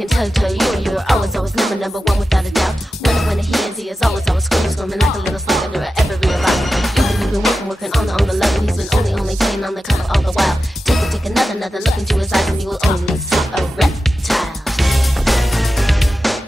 can tell, tell you, you were always, always number number one without a doubt. When when he is, he is always always screaming, screaming like a little slug under you've been, you've been working, working on the on the level. He's been only only playing on the cover all the while. Take a take another another look into his eyes, and you will only see a reptile.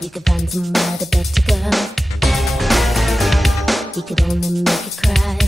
You can find somebody better, girl. He could only make you cry.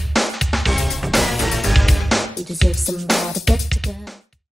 You deserve somebody better, girl.